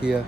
ਕੀ ਆ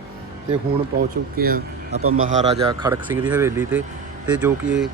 ਤੇ ਹੁਣ ਪਹੁੰਚ ਚੁੱਕੇ ਆ ਆਪਾਂ ਮਹਾਰਾਜਾ ਖੜਕ ਸਿੰਘ ਦੀ ਹਵੇਲੀ ਤੇ ਤੇ ਜੋ ਕਿ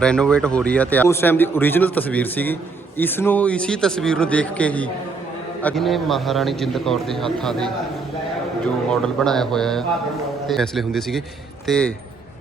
ਰੈਨੋਵੇਟ ਹੋ ਰਹੀ ਆ ਤੇ ਉਸ ਟਾਈਮ ਦੀ ਓਰੀਜਨਲ ਤਸਵੀਰ ਸੀਗੀ। ਇਸ ਨੂੰ ਇਸੀ ਤਸਵੀਰ ਨੂੰ ਦੇਖ ਕੇ ਹੀ ਅੱਗੇ ਮਹਾਰਾਣੀ ਜਿੰਦ ਕੌਰ ਦੇ ਹੱਥਾਂ ਦੇ ਜੋ ਮਾਡਲ ਬਣਾਇਆ ਹੋਇਆ ਆ ਤੇ ਫੈਸਲੇ ਹੁੰਦੇ ਸੀਗੇ। ਤੇ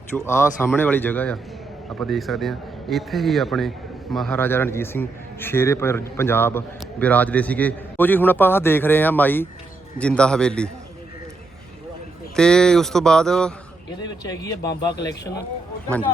ਜੋ ਆ ਸਾਹਮਣੇ ਵਾਲੀ ਜਗ੍ਹਾ ਆ, ਆਪਾਂ ਦੇਖ ਸਕਦੇ ਆ, ਇੱਥੇ ਹੀ ਆਪਣੇ ਮਹਾਰਾਜਾ ਰਣਜੀਤ ਸਿੰਘ ਸ਼ੇਰੇ ਪਰ- ਪੰਜਾਬ ਵਿਰਾਜਦੇ ਸੀਗੇ। ਉਹ ਜੀ, ਹੁਣ ਆਪਾਂ ਆਹ ਦੇਖ ਰਹੇ ਆ ਮਾਈ ਜਿੰਦਾ ਹਵੇਲੀ। ਤੇ ਉਸ ਤੋਂ ਬਾਅਦ ਇਹਦੇ ਵਿੱਚ ਹੈਗੀ ਹੈ ਬਾਂਬਾ ਕਲੈਕਸ਼ਨ ਹਾਂਜੀ।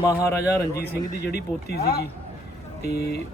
ਮਹਾਰਾਜਾ ਰਣਜੀਤ ਸਿੰਘ ਦੀ ਜਿਹੜੀ ਪੋਤੀ ਸੀਗੀ। ਤੇ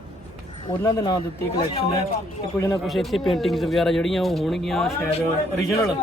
ਉਹਨਾਂ ਦੇ ਨਾਮ ਦੇ ਉੱਤੇ ਕਲੈਕਸ਼ਨ ਹੈ ਕਿ ਕੁਝ ਨਾ ਕੁਝ ਇੱਥੇ ਪੇਂਟਿੰਗਸ ਵਗੈਰਾ ਜਿਹੜੀਆਂ ਉਹ ਹੋਣਗੀਆਂ ਸ਼ਾਇਦ origignal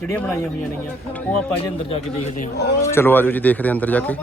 ਜਿਹੜੀਆਂ ਬਣਾਈਆਂ ਹੋਈਆਂ ਨੇਗੀਆਂ ਉਹ ਆਪਾਂ ਇਹਦੇ ਅੰਦਰ ਜਾ ਕੇ ਦੇਖਦੇ ਹਾਂ। ਚਲੋ ਆਜੋ ਜੀ ਦੇਖਦੇ ਹਾਂ ਅੰਦਰ ਜਾ ਕੇ।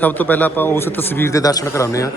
ਸਭ ਤੋਂ ਪਹਿਲਾਂ ਆਪਾਂ ਉਸ ਤਸਵੀਰ ਦੇ ਦਰਸ਼ਨ ਕਰਾਉਂਦੇ ਆ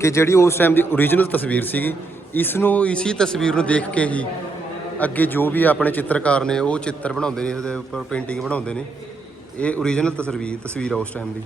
ਕਿ ਜਿਹੜੀ ਉਸ ਟਾਈਮ ਦੀ ਓਰੀਜਨਲ ਤਸਵੀਰ ਸੀਗੀ ਇਸ ਨੂੰ ਇਸੀ ਤਸਵੀਰ ਨੂੰ ਦੇਖ ਕੇ ਹੀ ਅੱਗੇ ਜੋ ਵੀ ਆਪਣੇ ਚਿੱਤਰਕਾਰ ਨੇ, ਉਹ ਚਿੱਤਰ ਬਣਾਉਂਦੇ ਨੇ, ਉਹਦੇ ਉੱਪਰ ਪੇਂਟਿੰਗ ਬਣਾਉਂਦੇ ਨੇ। ਇਹ ਓਰੀਜਨਲ ਤਸਵੀਰ ਤਸਵੀਰ ਆ ਉਸ ਟਾਈਮ ਦੀ।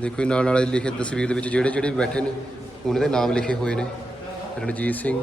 ਦੇਖੋ ਇਹ ਨਾਲ ਨਾਲ ਲਿਖੇ ਤਸਵੀਰ ਦੇ ਵਿੱਚ ਜਿਹੜੇ ਜਿਹੜੇ ਬੈਠੇ ਨੇ, ਉਹਨਾਂ ਦੇ ਨਾਮ ਲਿਖੇ ਹੋਏ ਨੇ। ਰਣਜੀਤ ਸਿੰਘ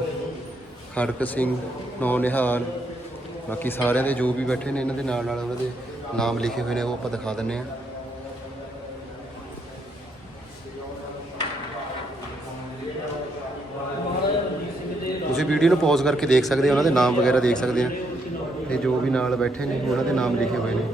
ਖੜਕ ਸਿੰਘ, ਨੌ ਨਿਹਾਲ, ਬਾਕੀ ਸਾਰਿਆਂ ਦੇ ਜੋ ਵੀ ਬੈਠੇ ਨੇ, ਇਹਨਾਂ ਦੇ ਨਾਲ ਨਾਲ ਉਹਨਾਂ ਦੇ ਨਾਮ ਲਿਖੇ ਹੋਏ ਨੇ, ਉਹ ਆਪਾਂ ਦਿਖਾ ਦਿੰਨੇ ਆ ਤੁਸੀਂ ਵੀਡੀਓ ਨੂੰ ਪੌਜ਼ ਕਰਕੇ ਦੇਖ ਸਕਦੇ ਹੋ, ਉਹਨਾਂ ਦੇ ਨਾਮ ਵਗੈਰਾ ਦੇਖ ਸਕਦੇ ਆ। ਤੇ ਜੋ ਵੀ ਨਾਲ ਬੈਠੇ ਨੇ, ਉਹਨਾਂ ਦੇ ਨਾਮ ਲਿਖੇ ਹੋਏ ਨੇ।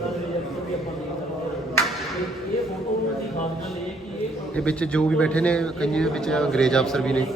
ਇਹ ਵਿੱਚ ਜੋ ਵੀ ਬੈਠੇ ਨੇ, ਕਈਆਂ ਵਿੱਚ ਅੰਗਰੇਜ਼ ਅਫਸਰ ਵੀ ਨੇ।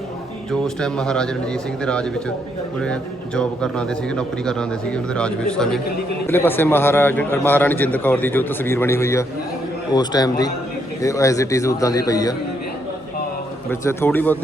ਜੋ ਉਸ ਟਾਈਮ ਮਹਾਰਾਜਾ ਰਣਜੀਤ ਸਿੰਘ ਦੇ ਰਾਜ ਵਿੱਚ ਉਹਨੇ ਜੌਬ ਕਰਨ ਆਉਂਦੇ ਸੀਗੇ, ਨੌਕਰੀ ਕਰਨ ਆਉਂਦੇ ਸੀਗੇ, ਉਹਨਾਂ ਦੇ ਰਾਜ ਵਿੱਚ ਸਮੇਂ। ਪਹਿਲੇ ਪਾਸੇ ਮਹਾਰਾਜ, ਮਹਾਰਾਣੀ ਜਿੰਦ ਕੌਰ ਦੀ ਜੋ ਤਸਵੀਰ ਬਣੀ ਹੋਈ ਆ, ਉਸ ਟਾਈਮ ਦੀ ਇਹ ਐਜ਼ ਇਟ ਇਜ਼ ਉਦਾਂ ਦੀ ਪਈ ਆ। ਵਿੱਚ ਥੋੜੀ ਬਹੁਤ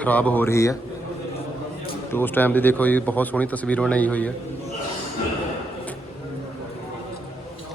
ਖਰਾਬ ਹੋ ਰਹੀ ਆ। ਤੇ ਉਸ ਟਾਈਮ ਦੀ ਦੇਖੋ ਜੀ ਬਹੁਤ ਸੋਹਣੀ ਤਸਵੀਰ ਬਣਾਈ ਹੋਈ ਆ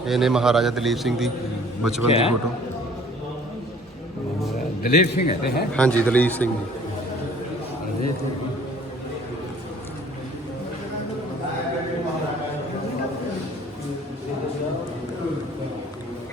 ਇਹ ਨੇ ਮਹਾਰਾਜਾ ਦਲੀਪ ਸਿੰਘ ਦੀ ਬਚਪਨ ਦੀ ਫੋਟੋ ਦਲੀਪ ਸਿੰਘ ਹੈ ਤੇ ਹੈ? ਹਾਂਜੀ ਦਲੀਪ ਸਿੰਘ ਜੀ।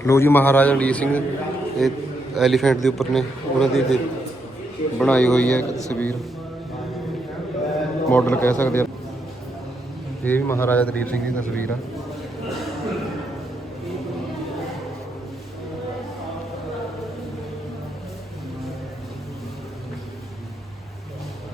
ਲੋ ਜੀ ਮਹਾਰਾਜਾ ਰਣਜੀਤ ਸਿੰਘ ਇਹ ਐਲੀਫੈਂਟ ਦੇ ਉੱਪਰ ਨੇ। ਉਹਨਾਂ ਦੇ- ਬਣਾਈ ਹੋਈ ਹੈ ਇੱਕ ਤਸਵੀਰ। ਮਾਡਲ ਕਹਿ ਸਕਦੇ ਆ। ਇਹ ਵੀ ਮਹਾਰਾਜਾ ਦਲੀਪ ਸਿੰਘ ਦੀ ਤਸਵੀਰ ਆ।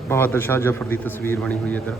ਬਹਾਦਰ ਸ਼ਾਹ ਜ਼ਫਰ ਦੀ ਤਸਵੀਰ ਬਣੀ ਹੋਈ ਹੈ ਇੱਧਰ।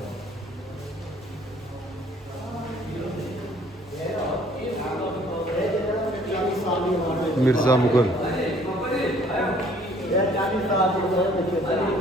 ਮਿਰਜ਼ਾ ਮੁਗਲ।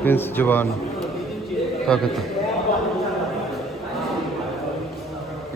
ਪ੍ਰਿੰਸ ਜਵਾਨ ਭਗਤ।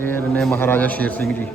ਇਹ ਨੇ ਮਹਾਰਾਜਾ ਸ਼ੇਰ ਸਿੰਘ ਜੀ।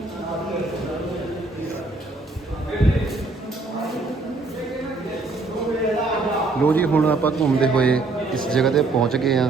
ਲੋ ਜੀ, ਹੁਣ ਆਪਾਂ ਘੁੰਮਦੇ ਹੋਏ ਇਸ ਜਗ੍ਹਾ ਤੇ ਪਹੁੰਚ ਗਏ ਆ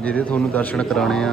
ਜਿਹਦੇ ਤੁਹਾਨੂੰ ਦਰਸ਼ਨ ਕਰਾਣੇ ਆ।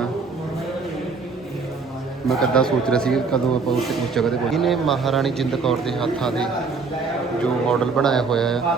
ਮੈਂ ਕਦਾਂ ਸੋਚ ਰਿਹਾ ਸੀ ਕਦੋਂ ਆਪਾਂ ਉਸ ਉਸ ਜਗ੍ਹਾ ਤੇ ਪਹੁੰਚ ਇਹਨੇ ਮਹਾਰਾਣੀ ਜਿੰਦ ਕੌਰ ਦੇ ਹੱਥਾਂ ਦੇ ਜੋ ਮਾਡਲ ਬਣਾਇਆ ਹੋਇਆ ਆ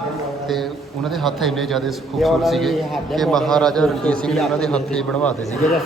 ਤੇ ਉਹਨਾਂ ਦੇ ਹੱਥ ਇੰਨੇ ਜ਼ਿਆਦਾ ਖੂਬਸੂਰਤ ਸੀਗੇ ਕਿ ਮਹਾਰਾਜਾ ਰਣਜੀਤ ਸਿੰਘ ਨੇ ਉਹਨਾਂ ਦੇ ਹੱਥੇ ਬਣਵਾਤੇ ਸੀਗੇ।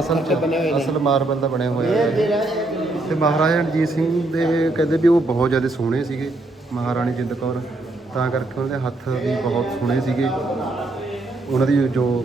ਅਸਲ ਅਸਲ ਮਾਰਬਲ ਦਾ ਬਣਿਆ ਹੋਇਆ ਹੈ। ਤੇ ਮਹਾਰਾਜਾ ਰਣਜੀਤ ਸਿੰਘ ਦੇ ਕਹਿੰਦੇ ਵੀ ਉਹ ਬਹੁਤ ਜ਼ਿਆਦਾ ਸੋਹਣੇ ਸੀਗੇ ਮਹਾਰਾਣੀ ਜਿੰਦ ਕੌਰ। ਤਾਂ ਕਰਕੇ ਉਹਨਾਂ ਦੇ ਹੱਥ ਵੀ ਬਹੁਤ ਸੋਹਣੇ ਸੀਗੇ। ਉਹਨਾਂ ਦੀ ਜੋ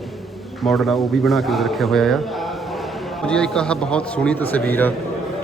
ਮਾਡਲ ਆ ਉਹ ਵੀ ਬਣਾ ਕੇ ਰੱਖਿਆ ਹੋਇਆ ਆ। ਜੀ ਇੱਕ ਆਹ ਬਹੁਤ ਸੋਹਣੀ ਤਸਵੀਰ ਆ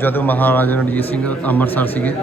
ਜਦੋਂ ਮਹਾਰਾਜਾ ਰਣਜੀਤ ਸਿੰਘ ਅੰਮ੍ਰਿਤਸਰ ਸੀਗੇ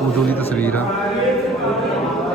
ਉਦੋਂ ਦੀ ਤਸਵੀਰ ਆ।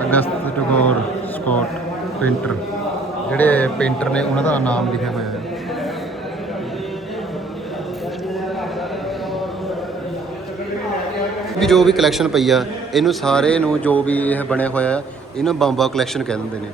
ਅਗਸਤ ਟਗੋਰ ਸਕਾਟ ਪੇਂਟਰ। ਜਿਹੜੇ ਪੇਂਟਰ ਨੇ, ਉਹਨਾਂ ਦਾ ਨਾਮ ਲਿਖਿਆ ਹੋਇਆ ਹੈ। ਵੀ ਜੋ ਵੀ ਕਲੈਕਸ਼ਨ ਪਈ ਆ, ਇਹਨੂੰ ਸਾਰੇ ਨੂੰ ਜੋ ਵੀ ਇਹ ਬਣਿਆ ਹੋਇਆ, ਇਹਨੂੰ ਬੰਬਾ ਕਲੈਕਸ਼ਨ ਕਹਿ ਦਿੰਦੇ ਨੇ।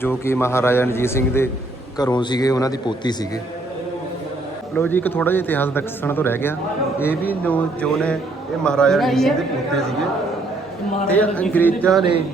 ਜੋ ਕਿ ਮਹਾਰਾਜਾ ਰਣਜੀਤ ਸਿੰਘ ਦੇ ਘਰੋਂ ਸੀਗੇ, ਉਹਨਾਂ ਦੀ ਪੋਤੀ ਸੀਗੇ। ਲੋ ਜੀ, ਇੱਕ ਥੋੜਾ ਜਿਹਾ ਇਤਿਹਾਸ ਦੱਸਣ ਤੋਂ ਰਹਿ ਗਿਆ। ਇਹ ਵੀ ਜੋ ਜੋ ਨੇ ਇਹ ਮਹਾਰਾਜਾ ਰਣਜੀਤ ਸਿੰਘ ਦੇ ਪੋਤੇ ਸੀਗੇ। ਤੇ ਅੰਗਰੇਜ਼ਾਂ ਨੇ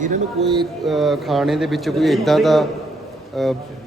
ਇਹਨਾਂ ਨੂੰ ਕੋਈ ਖਾਣੇ ਦੇ ਵਿੱਚ ਕੋਈ ਇਦਾਂ ਦਾ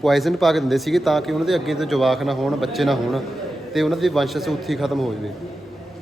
ਪੋਇਜ਼ਨ ਪਾ ਕੇ ਦਿੰਦੇ ਸੀਗੇ ਤਾਂ ਕਿ ਉਹਨਾਂ ਦੇ ਅੱਗੇ ਤੋਂ ਜਵਾਕ ਨਾ ਹੋਣ, ਬੱਚੇ ਨਾ ਹੋਣ ਤੇ ਉਹਨਾਂ ਦੀ ਵੰਸ਼ਸ ਉੱਥੇ ਹੀ ਖਤਮ ਹੋ ਜਾਵੇ।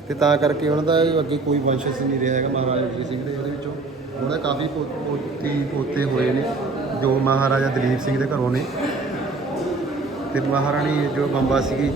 ਤੇ ਤਾਂ ਕਰਕੇ ਉਹਨਾਂ ਦਾ ਅੱਗੇ ਕੋਈ ਵੰਸ਼ਸ ਨਹੀਂ ਰਿਹਾ ਹੈਗਾ ਮਹਾਰਾਜਾ ਰਣਜੀਤ ਸਿੰਘ ਦੇ। ਇਹਦੇ ਵਿੱਚੋਂ ਉਹਨਾਂ ਦੇ ਕਾਫੀ ਪੋ- ਪੋਤੀ, ਪੋਤੇ ਹੋਏ ਨੇ, ਜੋ ਮਹਾਰਾਜਾ ਦਲੀਪ ਸਿੰਘ ਦੇ ਘਰੋਂ ਨੇ। ਤੇ ਮਹਾਰਾਣੀ ਜੋ ਬੰਬਾ ਸੀਗੀ,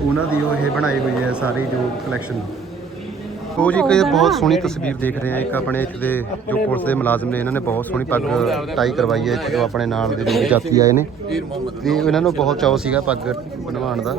ਉਹਨਾਂ ਦੀ ਉਹ ਇਹ ਬਣਾਈ ਹੋਈ ਹੈ ਸਾਰੀ ਜੋ ਕਲੈਕਸ਼ਨ ਉਹ ਜੀ ਇੱਕ ਬਹੁਤ ਸੋਹਣੀ ਤਸਵੀਰ ਦੇਖ ਰਹੇ ਆ ਇੱਕ ਆਪਣੇ ਇੱਥੇ ਦੇ ਜੋ ਪੁਲਿਸ ਦੇ ਮੁਲਾਜ਼ਮ ਨੇ ਇਹਨਾਂ ਨੇ ਬਹੁਤ ਸੋਹਣੀ ਪੱਗ ਟਾਈ ਕਰਵਾਈ ਹੈ ਇੱਥੇ ਜੋ ਆਪਣੇ ਨਾਲ ਦੇ ਲੋਕ ਜਾਤੀ ਆਏ ਨੇ। ਤੇ ਇਹਨਾਂ ਨੂੰ ਬਹੁਤ ਚਾਅ ਸੀਗਾ ਪੱਗ ਬਣਵਾਉਣ ਦਾ।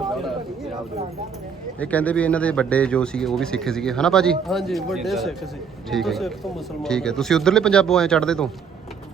ਇਹ ਕਹਿੰਦੇ ਵੀ ਇਹਨਾਂ ਦੇ ਵੱਡੇ ਜੋ ਸੀਗੇ ਉਹ ਵੀ ਸਿੱਖੇ ਸੀਗੇ। ਹਨਾ ਭਾਜੀ? ਹਾਂਜੀ ਵੱਡੇ ਸਿੱਖ ਸੀ। ਠੀਕ ਹੈ ਸਿੱਖ ਤੋਂ ਮੁਸਲਮਾਨ। ਠੀਕ ਹੈ। ਤੁਸੀਂ ਉਧਰਲੇ ਪੰਜਾਬੋਂ ਆਏ ਚੜ੍ਹਦੇ ਤੋਂ?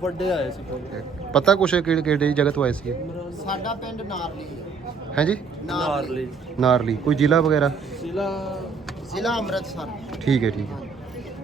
ਵੱਡੇ ਆਏ ਸੀ। ਪਤਾ ਕੁਛ ਕਿਹੜੀ ਕਿਹੜੀ ਜਗ੍ਹਾ ਤੋਂ ਆਏ ਸੀ ਸਾਡਾ ਪਿੰਡ ਨਾਰਲੀ ਹੈ। ਹੈ ਜੀ? ਨਾਰਲੀ। ਨਾਰਲੀ। ਕੋਈ ਜ਼ਿਲ੍ਹਾ ਵਗੈਰਾ? ਜ਼ਿਲ੍ਹਾ ਜ਼ਿਲ੍ਹਾ ਅੰਮ੍ਰਿਤਸਰ। ਠੀਕ ਹੈ ਠੀਕ ਹੈ।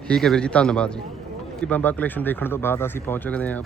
ਠੀਕ ਹੈ ਵੀਰ ਜੀ, ਧੰਨਵਾਦ ਜੀ। ਕਿ ਬੰਬਾ ਕਲੈਕਸ਼ਨ ਦੇਖਣ ਤੋਂ ਬਾਅਦ ਅਸੀਂ ਪਹੁੰਚ ਗਏ ਹਾਂ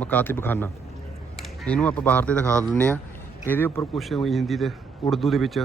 ਮਕਾਤਿਬ ਖਾਨਾ ਇਹਨੂੰ ਆਪਾਂ ਬਾਹਰ ਤੇ ਦਿਖਾ ਦਿੰਦੇ ਆ ਇਹਦੇ ਉੱਪਰ ਕੁਝ ਹਿੰਦੀ ਤੇ ਉਰਦੂ ਦੇ ਵਿੱਚ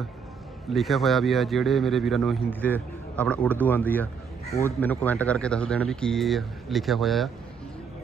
ਲਿਖਿਆ ਹੋਇਆ ਵੀ ਆ ਜਿਹੜੇ ਮੇਰੇ ਵੀਰਾਂ ਨੂੰ ਹਿੰਦੀ ਤੇ ਆਪਣਾ ਉਰਦੂ ਆਉਂਦੀ ਆ, ਉਹ ਮੈਨੂੰ ਕਮੈਂਟ ਕਰਕੇ ਦੱਸ ਦੇਣ ਵੀ ਕੀ ਇਹ ਲਿਖਿਆ ਹੋਇਆ ਆ।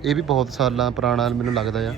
ਇਹ ਵੀ ਬਹੁਤ ਸਾਲਾਂ ਪੁਰਾਣਾ ਮੈਨੂੰ ਲੱਗਦਾ ਆ,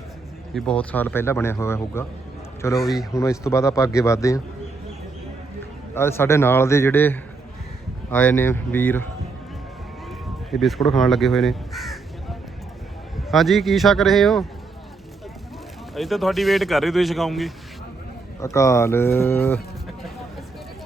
ਵੀ ਬਹੁਤ ਸਾਲ ਪਹਿਲਾਂ ਬਣਿਆ ਹੋਇਆ ਹੋਊਗਾ। ਚਲੋ ਵੀ ਹੁਣ ਇਸ ਤੋਂ ਬਾਅਦ ਆਪਾਂ ਅੱਗੇ ਵਧਦੇ ਹਾਂ। ਆ ਸਾਡੇ ਨਾਲ ਦੇ ਜਿਹੜੇ ਆਏ ਨੇ ਵੀਰ। ਇਹ ਬਿਸਕੁਟ ਖਾਣ ਲੱਗੇ ਹੋਏ ਨੇ। ਹਾਂਜੀ ਕੀ ਛਕ ਰਹੇ ਹੋ? ਅਸੀਂ ਤਾਂ ਤੁਹਾਡੀ ਵੇਟ ਕਰ ਰਹੇ ਤੁਸੀਂ ਛਕਾਉਂਗੇ ਅਕਾਲ।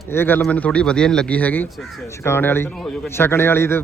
ਇਹ ਗੱਲ ਮੈਨੂੰ ਥੋੜੀ ਵਧੀਆ ਨਹੀਂ ਲੱਗੀ ਹੈਗੀ। ਛਕਾਣੇ ਵਾਲੀ ਛਕਣੇ ਵਾਲੀ ਤੇ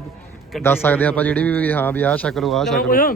ਦੱਸ ਸਕਦੇ ਆਪਾਂ ਜਿਹੜੀ ਵੀ ਹਾਂ ਵੀ ਆਹ ਛਕ ਲਓ ਆਹ ਛਕ ਲਓ।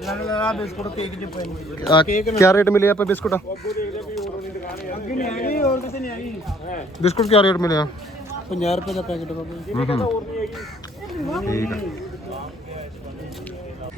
ਲੱਗ ਬਿਸਕੁਟ ਕੇਕ ਪਏ ਨੇ ਕਿਆ ਰੇਟ ਮਿਲੇ ਆਪਾਂ ਬਿਸਕੁਟ? ਅੱਗੇ ਨਹੀਂ ਹੈਗੀ ਹੋਰ ਕਿਸੇ ਨਹੀਂ ਹੈਗੀ ਬਿਸਕੁਟ ਕਿਆ ਰੇਟ ਮਿਲਿਆ? 50 ਰੁਪਏ ਦਾ ਪੈਕੇਟ ਬਾਬੂ ਠੀਕ ਹੈ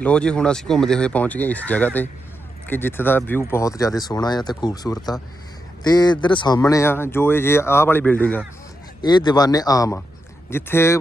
ਲੋ ਜੀ ਹੁਣ ਅਸੀਂ ਘੁੰਮਦੇ ਹੋਏ ਪਹੁੰਚ ਗਏ ਇਸ ਜਗ੍ਹਾ ਤੇ ਕਿ ਜਿੱਥੇ ਦਾ ਵਿਊ ਬਹੁਤ ਜ਼ਿਆਦਾ ਸੋਹਣਾ ਆ ਤੇ ਖੂਬਸੂਰਤ ਆ। ਤੇ ਇੱਧਰ ਸਾਹਮਣੇ ਆ ਜੋ ਇਹ ਜੇ ਆਹ ਵਾਲੀ ਬਿਲਡਿੰਗ ਆ ਇਹ ਦੀਵਾਨੇ ਆਮ ਆ ਜਿੱਥੇ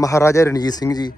ਮਹਾਰਾਜਾ ਰਣਜੀਤ ਸਿੰਘ ਜੀ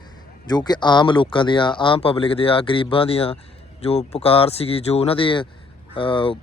ਜੋ ਕਿ ਆਮ ਲੋਕਾਂ ਦੀਆਂ ਆਮ ਪਬਲਿਕ ਦੇ ਆ ਗਰੀਬਾਂ ਦੀਆਂ ਜੋ ਪੁਕਾਰ ਸੀਗੀ ਜੋ ਉਹਨਾਂ ਦੇ ਅ,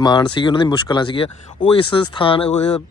ਮਾਣ ਸੀਗੀ ਉਹਨਾਂ ਦੀ ਮੁਸ਼ਕਲਾਂ ਸੀਗੀਆਂ ਉਹ ਇਸ ਸਥਾਨ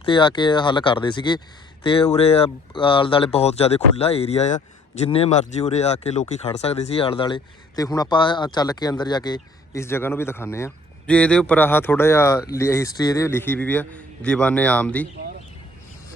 ਤੇ ਆ ਕੇ ਹੱਲ ਕਰਦੇ ਸੀਗੇ। ਤੇ ਉਰੇ ਆਲੇ ਦੁਆਲੇ ਬਹੁਤ ਜ਼ਿਆਦਾ ਖੁੱਲਾ ਏਰੀਆ ਆ। ਜਿੰਨੇ ਮਰਜ਼ੀ ਉਰੇ ਆ ਕੇ ਲੋਕੀ ਖੜ ਸਕਦੇ ਸੀ ਆਲੇ ਦੁਆਲੇ। ਤੇ ਹੁਣ ਆਪਾਂ ਚੱਲ ਕੇ ਅੰਦਰ ਜਾ ਕੇ ਇਸ ਜਗ੍ਹਾ ਨੂੰ ਵੀ ਦਿਖਾਉਂਦੇ ਆ ਜੀ ਇਹਦੇ ਉੱਪਰ ਆਹ ਥੋੜਾ ਜਿਹਾ ਹਿਸਟਰੀ ਇਹਦੇ ਲਿਖੀ ਵੀ ਆ, ਦੀਵਾਨੇ ਆਮ ਦੀ।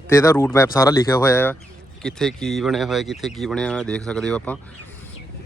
ਤੇ ਇਹਦਾ ਰੂਟ ਮੈਪ ਸਾਰਾ ਲਿਖਿਆ ਹੋਇਆ ਆ। ਕਿੱਥੇ ਕੀ ਬਣਿਆ ਹੋਇਆ, ਕਿੱਥੇ ਕੀ ਬਣਿਆ ਹੋਇਆ ਦੇਖ ਸਕਦੇ ਹੋ ਆਪਾਂ।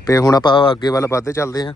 ਤੇ ਹੁਣ ਆਪਾਂ ਅੱਗੇ ਵੱਲ ਵੱਧਦੇ ਚੱਲਦੇ ਹਾਂ।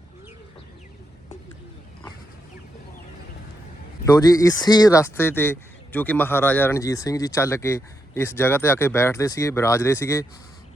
ਲੋ ਜੀ, ਇਸੇ ਰਸਤੇ ਤੇ ਜੋ ਕਿ ਮਹਾਰਾਜਾ ਰਣਜੀਤ ਸਿੰਘ ਜੀ ਚੱਲ ਕੇ ਇਸ ਜਗ੍ਹਾ ਤੇ ਆ ਕੇ ਬੈਠਦੇ ਸੀਗੇ, ਬਿਰਾਜਦੇ ਸੀਗੇ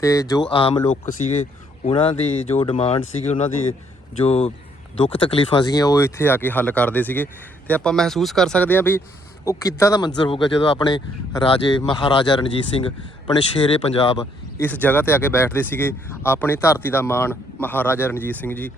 ਤੇ ਜੋ ਆਮ ਲੋਕ ਸੀਗੇ, ਉਹਨਾਂ ਦੀ ਜੋ ਡਿਮਾਂਡ ਸੀਗੀ, ਉਹਨਾਂ ਦੀ ਜੋ ਦੁੱਖ ਤਕਲੀਫਾਂ ਸੀਗੀਆਂ, ਉਹ ਇੱਥੇ ਆ ਕੇ ਹੱਲ ਕਰਦੇ ਸੀਗੇ। ਤੇ ਆਪਾਂ ਮਹਿਸੂਸ ਕਰ ਸਕਦੇ ਹਾਂ ਵੀ ਉਹ ਕਿੱਦਾਂ ਦਾ ਮੰਜ਼ਰ ਹੋਊਗਾ ਜਦੋਂ ਆਪਣੇ ਰਾਜੇ ਮਹਾਰਾਜਾ ਰਣਜੀਤ ਸਿੰਘ ਆਪਣੇ ਸ਼ੇਰੇ ਪੰਜਾਬ ਇਸ ਜਗ੍ਹਾ ਤੇ ਆ ਕੇ ਬੈਠਦੇ ਸੀਗੇ, ਆਪਣੀ ਧਰਤੀ ਦਾ ਮਾਣ ਮਹਾਰਾਜਾ ਰਣਜੀਤ ਸਿੰਘ ਜੀ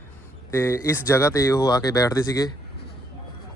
ਤੇ ਇਸ ਜਗ੍ਹਾ ਤੇ ਉਹ ਆ ਕੇ ਬੈਠਦੇ ਸੀਗੇ।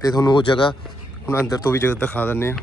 ਤੇ ਤੁਹਾਨੂੰ ਉਹ ਜਗ੍ਹਾ ਹੁਣ ਅੰਦਰ ਤੋਂ ਵੀ ਜਗ੍ਹਾ ਦਿਖਾ ਦਿੰਨੇ ਆ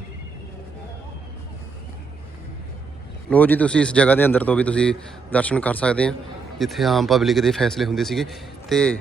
ਲੋ ਜੀ, ਤੁਸੀਂ ਇਸ ਜਗ੍ਹਾ ਦੇ ਅੰਦਰ ਤੋਂ ਵੀ ਤੁਸੀਂ ਦਰਸ਼ਨ ਕਰ ਸਕਦੇ ਆ। ਜਿੱਥੇ ਆਮ ਪਬਲਿਕ ਦੇ ਫੈਸਲੇ ਹੁੰਦੇ ਸੀਗੇ। ਤੇ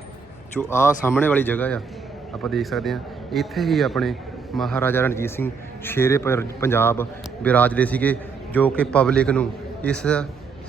ਜੋ ਆ ਸਾਹਮਣੇ ਵਾਲੀ ਜਗ੍ਹਾ ਆ, ਆਪਾਂ ਦੇਖ ਸਕਦੇ ਆ, ਇੱਥੇ ਹੀ ਆਪਣੇ ਮਹਾਰਾਜਾ ਰਣਜੀਤ ਸਿੰਘ ਸ਼ੇਰੇ ਪਰ- ਪੰਜਾਬ ਵਿਰਾਜਦੇ ਸੀਗੇ, ਜੋ ਕਿ ਪਬਲਿਕ ਨੂੰ ਇਸ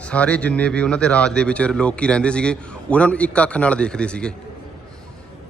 ਸਾਰੇ ਜਿੰਨੇ ਵੀ ਉਹਨਾਂ ਦੇ ਰਾਜ ਦੇ ਵਿੱਚ ਲੋਕੀ ਰਹਿੰਦੇ ਸੀਗੇ, ਉਹਨਾਂ ਨੂੰ ਇੱਕ ਅੱਖ ਨਾਲ ਦੇਖਦੇ ਸੀਗੇ।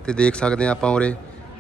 ਤੇ ਦੇਖ ਸਕਦੇ ਆ ਆਪਾਂ ਉਰੇ,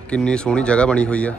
ਕਿੰਨੀ ਸੋਹਣੀ ਜਗ੍ਹਾ ਬਣੀ ਹੋਈ ਆ।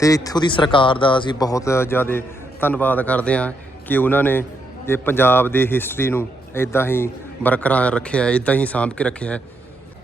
ਤੇ ਇੱਥੋਂ ਦੀ ਸਰਕਾਰ ਦਾ ਅਸੀਂ ਬਹੁਤ ਜ਼ਿਆਦਾ ਧੰਨਵਾਦ ਕਰਦੇ ਹਾਂ ਕਿ ਉਹਨਾਂ ਨੇ ਇਹ ਪੰਜਾਬ ਦੀ ਹਿਸਟਰੀ ਨੂੰ ਇਦਾਂ ਹੀ ਬਰਕਰਾਰ ਰੱਖਿਆ ਹੈ ਇਦਾਂ ਹੀ ਸਾਂਭ ਕੇ ਰੱਖਿਆ ਹੈ।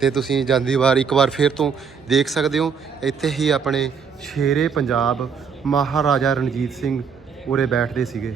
ਤੇ ਤੁਸੀਂ ਜਾਂਦੀ ਵਾਰ ਇੱਕ ਵਾਰ ਫੇਰ ਤੋਂ ਦੇਖ ਸਕਦੇ ਹੋ, ਇੱਥੇ ਹੀ ਆਪਣੇ ਸ਼ੇਰੇ ਪੰਜਾਬ ਮਹਾਰਾਜਾ ਰਣਜੀਤ ਸਿੰਘ ਉਰੇ ਬੈਠਦੇ ਸੀਗੇ।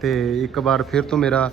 ਤੇ ਇੱਕ ਵਾਰ ਫਿਰ ਤੋਂ ਮੇਰਾ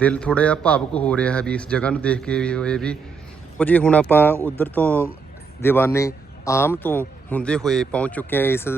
ਦਿਲ ਥੋੜਾ ਜਿਹਾ ਭਾਵੁਕ ਹੋ ਰਿਹਾ ਹੈ ਵੀ ਇਸ ਜਗ੍ਹਾ ਨੂੰ ਦੇਖ ਕੇ ਵੀ ਹੋਏ ਵੀ। ਉਹ ਜੀ ਹੁਣ ਆਪਾਂ ਉਧਰ ਤੋਂ ਦੀਵਾਨੇ ਆਮ ਤੋਂ ਹੁੰਦੇ ਹੋਏ ਪਹੁੰਚ ਚੁੱਕੇ ਹਾਂ ਇਸ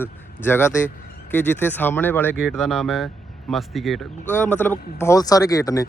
ਜਗ੍ਹਾ ਤੇ ਕਿ ਜਿੱਥੇ ਸਾਹਮਣੇ ਵਾਲੇ ਗੇਟ ਦਾ ਨਾਮ ਹੈ ਮਸਤੀ ਗੇਟ ਮਤਲਬ ਬਹੁਤ ਸਾਰੇ ਗੇਟ ਨੇ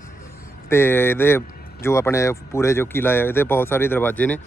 ਤੇ ਇਹਦੇ ਜੋ ਆਪਣੇ ਪੂਰੇ ਜੋ ਕਿਲਾ ਹੈ, ਇਹਦੇ ਬਹੁਤ ਸਾਰੇ ਦਰਵਾਜ਼ੇ ਨੇ।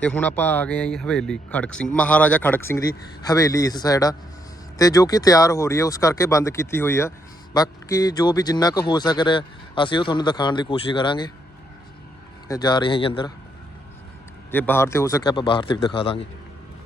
ਤੇ ਹੁਣ ਆਪਾਂ ਆ ਗਏ ਹਾਂ ਜੀ ਹਵੇਲੀ, ਖੜਕ ਸਿੰਘ, ਮਹਾਰਾਜਾ ਖੜਕ ਸਿੰਘ ਦੀ ਹਵੇਲੀ ਇਸ ਸਾਈਡ ਆ। ਤੇ ਜੋ ਕਿ ਤਿਆਰ ਹੋ ਰਹੀ ਹੈ, ਉਸ ਕਰਕੇ ਬੰਦ ਕੀਤੀ ਹੋਈ ਆ। ਬਾਕੀ ਜੋ ਵੀ ਜਿੰਨਾ ਕੁ ਹੋ ਸਕ ਰਿਹਾ, ਅਸੀਂ ਉਹ ਤੁਹਾਨੂੰ ਦਿਖਾਉਣ ਦੀ ਕੋਸ਼ਿਸ਼ ਕਰਾਂਗੇ। ਤੇ ਜਾ ਰਹੇ ਹਾਂ ਜੀ ਅੰਦਰ। ਜੇ ਬਾਹਰ ਤੇ ਹੋ ਸਕਿਆ ਆਪਾਂ ਬਾਹਰ ਤੇ ਵੀ ਦਿਖਾ ਦਾਂਗੇ।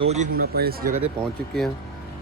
ਲੋ ਜੀ ਹੁਣ ਆਪਾਂ ਇਸ ਜਗ੍ਹਾ ਤੇ ਪਹੁੰਚ ਚੁੱਕੇ ਹਾਂ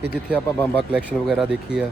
ਕਿ ਜਿੱਥੇ ਆਪਾਂ ਬੰਬਾ ਕਲੈਕਸ਼ਨ ਵਗੈਰਾ ਦੇਖੀ ਆ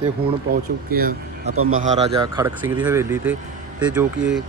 ਤੇ ਹੁਣ ਪਹੁੰਚ ਚੁੱਕੇ ਹਾਂ ਆਪਾਂ ਮਹਾਰਾਜਾ ਖੜਕ ਸਿੰਘ ਦੀ ਹਵੇਲੀ ਤੇ ਤੇ ਜੋ ਕਿ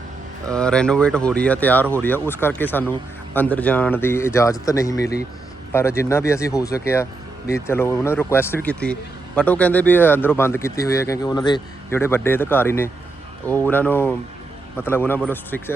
ਰੈਨੋਵੇਟ ਹੋ ਰਹੀ ਆ, ਤਿਆਰ ਹੋ ਰਹੀ ਆ, ਉਸ ਕਰਕੇ ਸਾਨੂੰ ਅੰਦਰ ਜਾਣ ਦੀ ਇਜਾਜ਼ਤ ਨਹੀਂ ਮਿਲੀ। ਪਰ ਜਿੰਨਾ ਵੀ ਅਸੀਂ ਹੋ ਸਕਿਆ ਵੀ ਚਲੋ ਉਹਨਾਂ ਨੂੰ ਰਿਕੁਐਸਟ ਵੀ ਕੀਤੀ ਬਟ ਉਹ ਕਹਿੰਦੇ ਵੀ ਅੰਦਰੋਂ ਬੰਦ ਕੀਤੀ ਹੋਈ ਹੈ ਕਿਉਂਕਿ ਉਹਨਾਂ ਦੇ ਜਿਹੜੇ ਵੱਡੇ ਅਧਿਕਾਰੀ ਨੇ, ਉਹ ਉਹਨਾਂ ਨੂੰ ਮਤਲਬ ਉਹਨਾਂ ਵੱਲੋਂ ਸਟ੍ਰਿਕਟ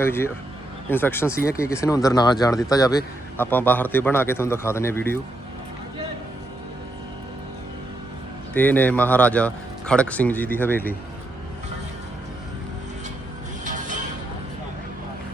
ਇਨਸਟਰਕਸ਼ਨ ਸੀ ਕਿ ਕਿਸੇ ਨੂੰ ਅੰਦਰ ਨਾ ਜਾਣ ਦਿੱਤਾ ਜਾਵੇ। ਆਪਾਂ ਬਾਹਰ ਤੇ ਬਣਾ ਕੇ ਤੁਹਾਨੂੰ ਦਿਖਾ ਦਿੰਨੇ ਵੀਡੀਓ ਤੇ ਇਹ ਨੇ ਮਹਾਰਾਜਾ ਖੜਕ ਸਿੰਘ ਜੀ ਦੀ ਹਵੇਲੀ।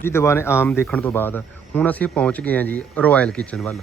ਜੀ, ਦੀਵਾਨੇ ਆਮ ਦੇਖਣ ਤੋਂ ਬਾਅਦ ਹੁਣ ਅਸੀਂ ਪਹੁੰਚ ਗਏ ਹਾਂ ਜੀ ਰਾਇਲ ਕਿਚਨ ਵੱਲ।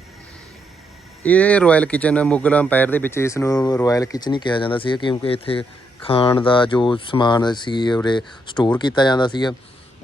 ਇਹ ਰਾਇਲ ਕਿਚਨ ਮੁਗਲ ਅੰਪਾਇਰ ਦੇ ਵਿੱਚ ਇਸ ਨੂੰ ਰਾਇਲ ਕਿਚਨ ਹੀ ਕਿਹਾ ਜਾਂਦਾ ਸੀ ਕਿਉਂਕਿ ਇੱਥੇ ਖਾਣ ਦਾ ਜੋ ਸਮਾਨ ਸੀ, ਉਰੇ ਸਟੋਰ ਕੀਤਾ ਜਾਂਦਾ ਸੀਗਾ।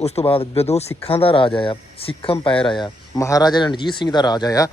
ਉਸ ਤੋਂ ਬਾਅਦ ਜਦੋਂ ਸਿੱਖਾਂ ਦਾ ਰਾਜ ਆਇਆ, ਸਿੱਖ ਅੰਪਾਇਰ ਆਇਆ, ਮਹਾਰਾਜਾ ਰਣਜੀਤ ਸਿੰਘ ਦਾ ਰਾਜ ਆਇਆ,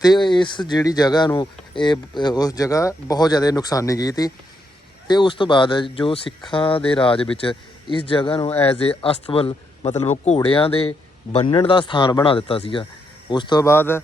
ਤੇ ਇਸ ਜਿਹੜੀ ਜਗ੍ਹਾ ਨੂੰ ਇਹ, ਉਸ ਜਗ੍ਹਾ ਬਹੁਤ ਜ਼ਿਆਦਾ ਨੁਕਸਾਨੀ ਗਈ ਸੀ ਤੇ ਉਸ ਤੋਂ ਬਾਅਦ ਜੋ ਸਿੱਖਾਂ ਦੇ ਰਾਜ ਵਿੱਚ ਇਸ ਜਗ੍ਹਾ ਨੂੰ ਐਜ਼ ਏ ਅਸਤਬਲ, ਮਤਲਬ ਘੋੜਿਆਂ ਦੇ ਬੰਨਣ ਦਾ ਸਥਾਨ ਬਣਾ ਦਿੱਤਾ ਸੀਗਾ। ਉਸ ਤੋਂ ਬਾਅਦ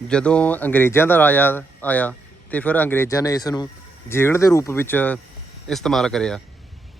ਜਦੋਂ ਅੰਗਰੇਜ਼ਾਂ ਦਾ ਰਾਜਾ ਆਇਆ, ਤੇ ਫਿਰ ਅੰਗਰੇਜ਼ਾਂ ਨੇ ਇਸ ਨੂੰ ਜੇਲ੍ਹ ਦੇ ਰੂਪ ਵਿੱਚ ਇਸਤੇਮਾਲ ਕਰਿਆ।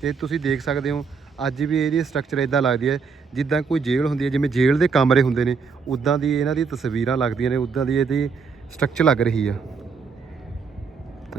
ਤੇ ਤੁਸੀਂ ਦੇਖ ਸਕਦੇ ਹੋ ਅੱਜ ਵੀ ਇਹਦੀ ਸਟਰਕਚਰ ਇਦਾਂ ਲੱਗਦੀ ਹੈ, ਜਿੱਦਾਂ ਕੋਈ ਜੇਲ੍ਹ ਹੁੰਦੀ ਹੈ, ਜਿਵੇਂ ਜੇਲ੍ਹ ਦੇ ਕਮਰੇ ਹੁੰਦੇ ਨੇ, ਉਦਾਂ ਦੀ ਇਹਨਾਂ ਦੀ ਤਸਵੀਰਾਂ ਲੱਗਦੀਆਂ ਨੇ, ਉਦਾਂ ਦੀ ਇਹਦੀ ਸਟਰਕਚਰ ਲੱਗ ਰਹੀ ਆ।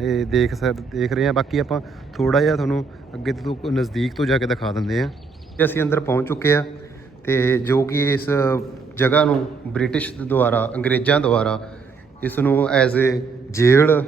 ਇਹ ਦੇਖ ਸਕ, ਦੇਖ ਰਹੇ ਆ ਬਾਕੀ ਆਪਾਂ ਥੋੜਾ ਜਿਹਾ ਤੁਹਾਨੂੰ ਅੱਗੇ ਤੋਂ ਨਜ਼ਦੀਕ ਤੋਂ ਜਾ ਕੇ ਦਿਖਾ ਦਿੰਦੇ ਆ ਤੇ ਅਸੀਂ ਅੰਦਰ ਪਹੁੰਚ ਚੁੱਕੇ ਆ ਤੇ ਜੋ ਕਿ ਇਸ ਜਗ੍ਹਾ ਨੂੰ ਬ੍ਰਿਟਿਸ਼ ਦੁਆਰਾ, ਅੰਗਰੇਜ਼ਾਂ ਦੁਆਰਾ ਇਸ ਨੂੰ ਐਜ਼ ਏ ਜੇਲ੍ਹ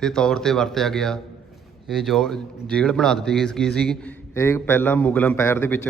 ਦੇ ਤੌਰ ਤੇ ਵਰਤਿਆ ਗਿਆ। ਇਹ ਜੋ ਜੇਲ੍ਹ ਬਣਾ ਦਿੱਤੀ ਗਈ ਗਈ ਸੀ ਇਹ ਪਹਿਲਾਂ ਮੁਗਲ ਅੰਪਾਇਰ ਦੇ ਵਿੱਚ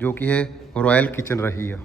ਜੋ ਕਿ ਇਹ ਰਾਇਲ ਕਿਚਨ ਰਹੀ ਆ।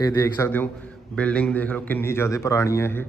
ਇਹ ਦੇਖ ਸਕਦੇ ਹੋ, ਬਿਲਡਿੰਗ ਦੇਖ ਲਓ ਕਿੰਨੀ ਜ਼ਿਆਦਾ ਪੁਰਾਣੀ ਹੈ ਇਹ।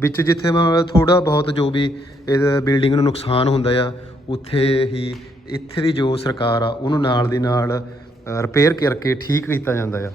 ਵਿੱਚ ਜਿੱਥੇ ਮੈਂ ਥੋੜਾ ਬਹੁਤ ਜੋ ਵੀ ਇਹ ਬਿਲਡਿੰਗ ਨੂੰ ਨੁਕਸਾਨ ਹੁੰਦਾ ਆ, ਉੱਥੇ ਹੀ ਇੱਥੇ ਦੀ ਜੋ ਸਰਕਾਰ ਆ, ਉਹਨੂੰ ਨਾਲ ਦੀ ਨਾਲ ਰਿਪੇਅਰ ਕਰਕੇ ਠੀਕ ਕੀਤਾ ਜਾਂਦਾ ਆ।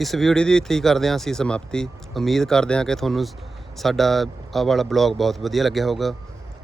ਇਸ ਵੀਡੀਓ ਦੀ ਇੱਥੇ ਹੀ ਕਰਦੇ ਹਾਂ ਅਸੀਂ ਸਮਾਪਤੀ। ਉਮੀਦ ਕਰਦੇ ਹਾਂ ਕਿ ਤੁਹਾਨੂੰ ਸਾਡਾ ਆਹ ਵਾਲਾ ਬਲੌਗ ਬਹੁਤ ਵਧੀਆ ਲੱਗਿਆ ਹੋਊਗਾ,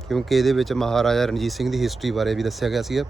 ਕਿਉਂਕਿ ਇਹਦੇ ਵਿੱਚ ਮਹਾਰਾਜਾ ਰਣਜੀਤ ਸਿੰਘ ਦੀ ਹਿਸਟਰੀ ਬਾਰੇ ਵੀ ਦੱਸਿਆ ਗਿਆ ਸੀਗਾ।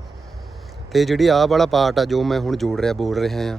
ਤੇ ਜਿਹੜੀ ਆਹ ਵਾਲਾ ਪਾਰਟ ਆ, ਜੋ ਮੈਂ ਹੁਣ ਜੋੜ ਰਿਹਾ, ਬੋਲ ਰਿਹਾ ਆ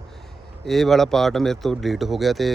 ਇਹ ਵਾਲਾ ਪਾਰਟ ਮੇਰੇ ਤੋਂ ਡਿਲੀਟ ਹੋ ਗਿਆ ਤੇ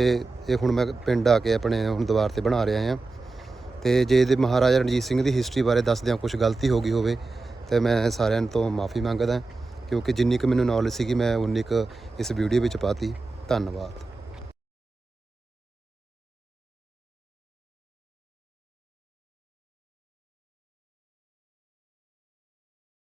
ਇਹ ਹੁਣ ਮੈਂ ਪਿੰਡ ਆ ਕੇ ਆਪਣੇ ਹੁਣ ਦੁਬਾਰ ਤੇ ਬਣਾ ਰਿਹਾ ਆ ਤੇ ਜੇ ਇਹਦੇ ਮਹਾਰਾਜਾ ਰਣਜੀਤ ਸਿੰਘ ਦੀ ਹਿਸਟਰੀ ਬਾਰੇ ਦੱਸਦਿਆਂ ਕੁਝ ਗਲਤੀ ਹੋ ਗਈ ਹੋਵੇ, ਤੇ ਮੈਂ ਸਾਰਿਆਂ ਤੋਂ ਮਾਫੀ ਮੰਗਦਾ, ਕਿਉਂਕਿ ਜਿੰਨੀ ਕੁ ਮੈਨੂੰ ਨੌਲੇਜ ਸੀਗੀ, ਮੈਂ ਉਨੀ ਕੁ ਇਸ ਵੀਡੀਓ ਵਿੱਚ ਪਾਤੀ। ਧੰਨਵਾਦ।